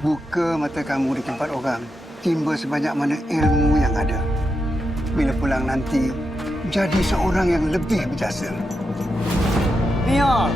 Buka mata kamu di tempat orang. Timba sebanyak mana ilmu yang ada. Bila pulang nanti, jadi seorang yang lebih berjasa. Mio,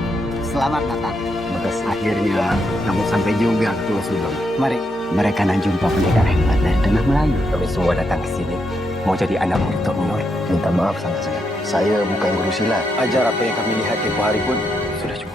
selamat datang. Bekas akhirnya kamu sampai juga ke Tua Sulung. Mari, mereka nak jumpa pendekar hebat dari Tanah Melayu. Kami semua datang ke sini mau jadi anak murid Tok Minor. Minta maaf sangat-sangat. Saya bukan guru silat. Ajar apa yang kami lihat tempoh hari pun sudah cukup.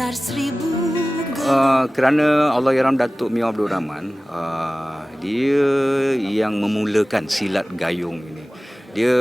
Biar seribu Uh, kerana Allah Yaram Datuk Mio Abdul Rahman uh, dia yang memulakan silat gayung ini. Dia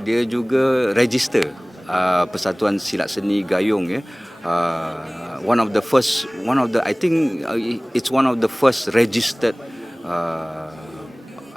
dia juga register uh, Persatuan Silat Seni Gayung ya. Uh, one of the first one of the I think it's one of the first registered uh,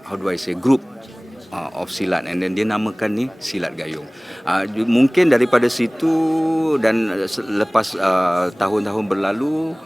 how do I say group uh, of silat and then dia namakan ni silat gayung. Uh, mungkin daripada situ dan se- lepas uh, tahun-tahun berlalu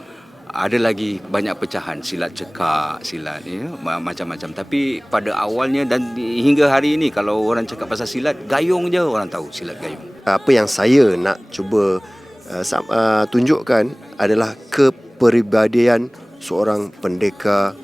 ada lagi banyak pecahan silat cekak, silat ya, ma- macam-macam. Tapi pada awalnya dan hingga hari ini kalau orang cakap pasal silat, gayung je orang tahu silat gayung. Apa yang saya nak cuba uh, uh, tunjukkan adalah kepribadian seorang pendekar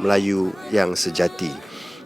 Melayu yang sejati.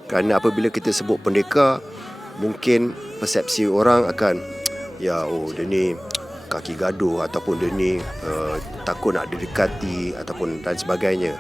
Kerana apabila kita sebut pendekar, mungkin persepsi orang akan ya oh dia ni kaki gaduh ataupun dia ni uh, takut nak didekati ataupun dan sebagainya.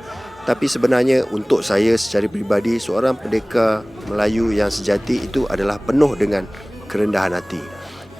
Tapi sebenarnya untuk saya secara peribadi seorang pendekar Melayu yang sejati itu adalah penuh dengan kerendahan hati.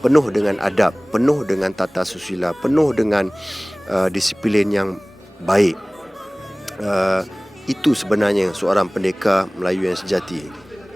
Penuh dengan adab, penuh dengan tata susila, penuh dengan uh, disiplin yang baik. Uh, itu sebenarnya seorang pendekar Melayu yang sejati.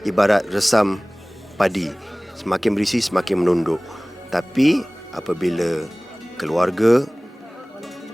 Ibarat resam padi, semakin berisi semakin menunduk. Tapi apabila keluarga,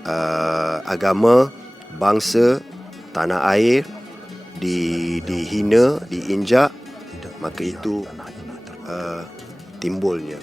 uh, agama, bangsa, tanah air di dihina, diinjak, maka itu uh, timbulnya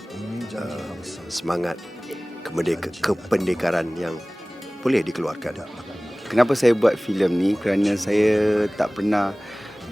uh, semangat kemerdeka, kependekaran yang boleh dikeluarkan. Kenapa saya buat filem ni? Kerana saya tak pernah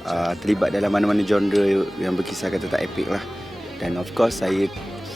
uh, terlibat dalam mana-mana genre yang berkisahkan tentang epic lah. Dan of course saya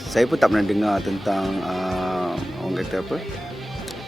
saya pun tak pernah dengar tentang uh, orang kata apa?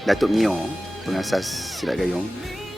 Datuk Mio, pengasas silat gayung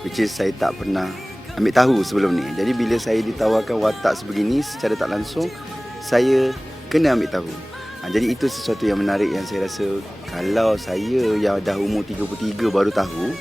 which is saya tak pernah ambil tahu sebelum ni. Jadi bila saya ditawarkan watak sebegini secara tak langsung saya kena ambil tahu. Ha, jadi itu sesuatu yang menarik yang saya rasa kalau saya yang dah umur 33 baru tahu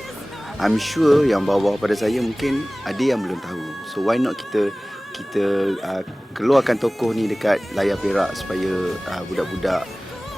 I'm sure yang bawah pada saya mungkin ada yang belum tahu. So why not kita kita uh, keluarkan tokoh ni dekat layar perak supaya uh, budak-budak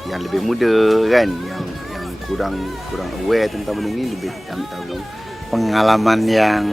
yang lebih muda kan yang yang kurang kurang aware tentang benda ni lebih ambil tahu. Pengalaman yang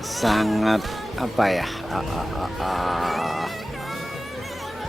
sangat apa ya? ah, ah, ah, ah,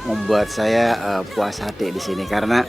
membuat saya uh, puas hati di sini karena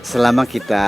selama kita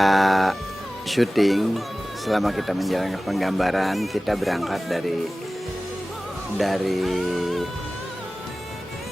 syuting, selama kita menjalankan penggambaran, kita berangkat dari dari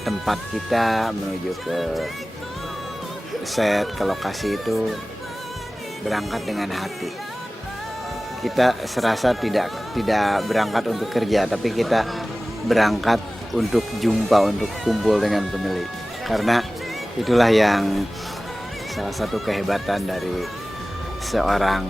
tempat kita menuju ke set ke lokasi itu berangkat dengan hati. Kita serasa tidak tidak berangkat untuk kerja, tapi kita berangkat untuk jumpa, untuk kumpul dengan pemilik. Karena itulah yang salah satu kehebatan dari seorang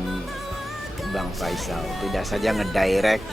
Bang Faisal. Tidak saja ngedirect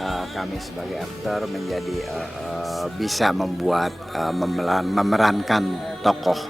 uh, kami sebagai aktor menjadi uh, uh, bisa membuat uh, memeran, memerankan tokoh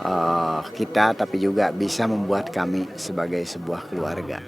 uh, kita, tapi juga bisa membuat kami sebagai sebuah keluarga.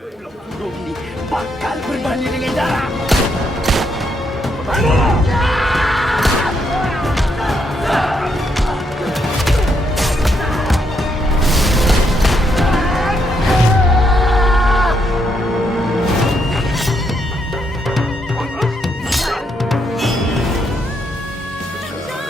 Uh,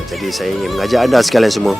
jadi saya ingin mengajak anda sekalian semua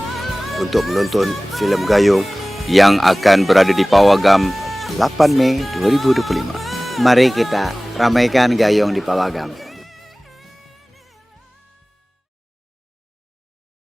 untuk menonton filem Gayung Yang akan berada di Pawagam 8 Mei 2025. Mari kita ramaikan gayung di Pawagam.